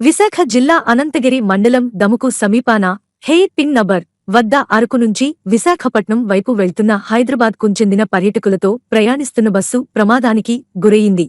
విశాఖ జిల్లా అనంతగిరి మండలం దముకు సమీపాన హే పిన్ నబర్ వద్ద అరకు నుంచి విశాఖపట్నం వైపు వెళ్తున్న హైదరాబాద్కు చెందిన పర్యటకులతో ప్రయాణిస్తున్న బస్సు ప్రమాదానికి గురయింది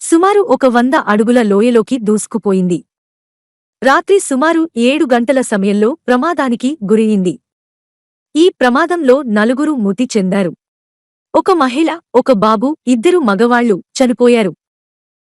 సుమారు ఒక వంద అడుగుల లోయలోకి దూసుకుపోయింది. రాత్రి సుమారు ఏడు గంటల సమయంలో ప్రమాదానికి గురయింది ఈ ప్రమాదంలో నలుగురు మృతి చెందారు. ఒక మహిళ ఒక బాబు ఇద్దరు మగవాళ్ళు చనిపోయారు.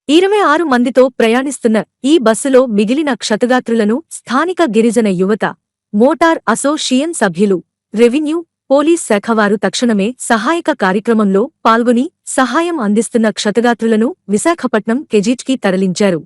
ఇరవై ఆరు మందితో ప్రయాణిస్తున్న ఈ బస్సులో మిగిలిన క్షతగాత్రులను స్థానిక గిరిజన యువత మోటార్ అసోసియేషన్ సభ్యులు రెవెన్యూ పోలీస్ శాఖవారు తక్షణమే సహాయక కార్యక్రమంలో పాల్గొని సహాయం అందిస్తున్న క్షతగాత్రులను విశాఖపట్నం కెజీట్కి తరలించారు.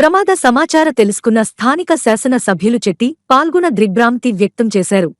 ప్రమాద సమాచార తెలుసుకున్న స్థానిక శాసన సభ్యులు చెట్టి పాల్గొన దిగ్భ్రాంతి వ్యక్తం చేశారు.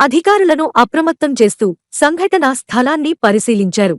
అధికారులను అప్రమత్తం చేస్తూ సంఘటనా స్థలాన్ని పరిశీలించారు.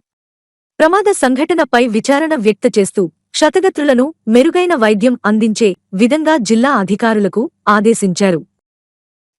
ప్రమాద సంఘటనపై విచారణ వ్యక్త చేస్తూ క్షతగత్రులను మెరుగైన వైద్యం అందించే విధంగా జిల్లా అధికారులకు ఆదేశించారు.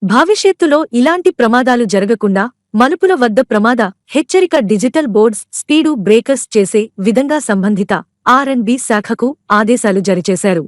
భవిష్యత్తులో ఇలాంటి ప్రమాదాలు జరగకుండా మలుపుల వద్ద ప్రమాద హెచ్చరిక డిజిటల్ బోర్డ్స్ స్పీడు బ్రేకర్స్ చేసే విధంగా సంబంధిత ఆర్ అండ్ బి శాఖకు ఆదేశాలు జరిచేశారు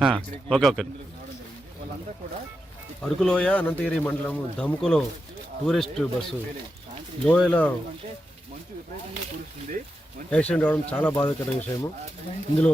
ఆ, ఓకే ఓకే. అరకులోయ అనంతగిరి మండలం దముకులో టూరిస్ట్ బస్సు లోయలో యాక్సిడెంట్ అవడం చాలా బాధాకరమైన విషయము. ఇందులో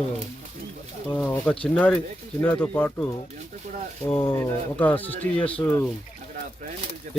ఒక చిన్నారి చిన్నారితో పాటు ఒక సిక్స్టీ ఇయర్స్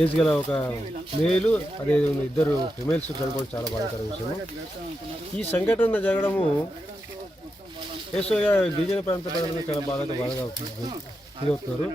ఏజ్ గల ఒక మేలు అదే ఇద్దరు ఫిమేల్స్ చనిపోవడం చాలా బాధాకరమైన విషయము. ఈ సంఘటన జరగడము కేశవగా గిరిజన ప్రాంత ప్రజలకు చాలా బాధగా బాధగా ఫీల్ అవుతున్నారు.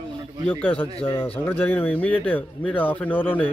ఈ యొక్క సంఘటన జరిగిన ఇమీడియట్ ఇమీడియట్ హాఫ్ అన్ అవర్లోనే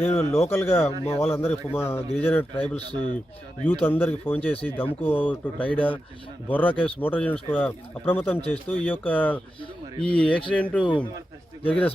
నేను లోకల్గా మా వాళ్ళందరికీ మా గిరిజన ట్రైబల్స్ యూత్ అందరికీ ఫోన్ చేసి Damuku to Tyda Borra caves motor units కూడా అప్రమత్తం చేస్తూ ఈ యొక్క ఈ యాక్సిడెంట్ జరిగిన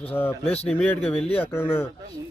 ప్లేస్ని ఇమీడియట్గా వెళ్ళి అక్కడ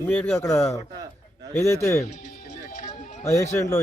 ఇమీడియట్గా అక్కడ ఏదైతే ఆ యాక్సిడెంట్లో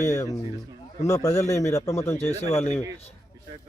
ఉన్న ప్రజల్ని మీరు అప్రమత్తం చేసి వాళ్ళని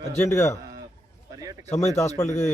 అర్జెంటుగా సంబంధిత హాస్పిటల్కి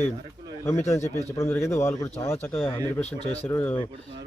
పంపించాలని చెప్పి చెప్పడం జరిగింది. వాళ్ళు కూడా చాలా చక్కగా హండ్రెడ్ పర్సెంట్ చేశారు.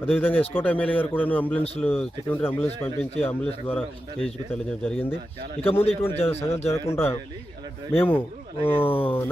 అదేవిధంగా ఎస్కోట ఎమ్మెల్యే గారు కూడా అంబులెన్స్లు ఇటువంటి అంబులెన్స్ పంపించి అంబులెన్స్ ద్వారా కేజీకి తెలియజేయడం జరిగింది. ఇక ముందు ఇటువంటి సంగతి జరగకుండా మేము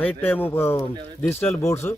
నైట్ టైము డిజిటల్ బోర్డ్స్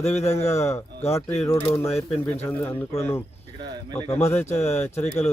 అదేవిధంగా ఘాట్రీ రోడ్లో ఉన్న ఎయిర్ పెన్ బిన్స్ అన్ని కూడాను ప్రమాద హెచ్చరికలు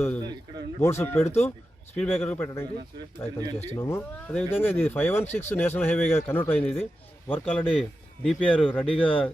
బోర్డ్స్ పెడుతూ స్పీడ్ బ్రేకర్ పెట్టడానికి ప్రయత్నం చేస్తున్నాము. అదేవిధంగా ఇది ఫైవ్ వన్ సిక్స్ నేషనల్ హైవేగా కన్వర్ట్ అయింది ఇది. వర్క్ ఆల్రెడీ డిపిఆర్ రెడీగా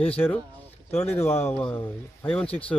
చేశారు. త్వరలో ఇది five one six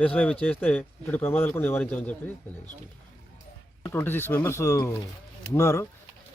national highway చేస్తే ఇటువంటి ప్రమాదాలు కూడా నివారించామని చెప్పి తెలియజేసుకుంటాం ట్వంటీ సిక్స్ మెంబర్స్ ఉన్నారు.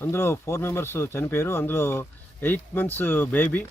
అందులో ఫోర్ మెంబర్స్ చనిపోయారు. అందులో ఎయిట్ మంత్స్ బేబీ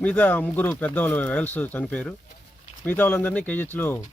మిగతా ముగ్గురు పెద్దవాళ్ళు వేల్స్ చనిపోయారు. మిగతా వాళ్ళందరినీ కేజీహెచ్లో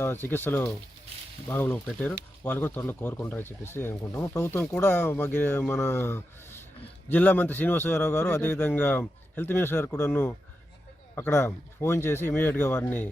చ- చికిత్సలో భాగంలో పెట్టారు. వాళ్ళు కూడా త్వరలో కోరుకుంటారని చెప్పేసి అనుకుంటాము ప్రభుత్వం కూడా మా గి- మన జిల్లా మంత్రి శ్రీనివాసరావు గారు అదేవిధంగా హెల్త్ మినిస్టర్ గారు కూడాను అక్కడ ఫోన్ చేసి ఇమీడియట్గా వారిని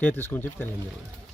కేర్ తీసుకుని చెప్పి తెలియజేయండి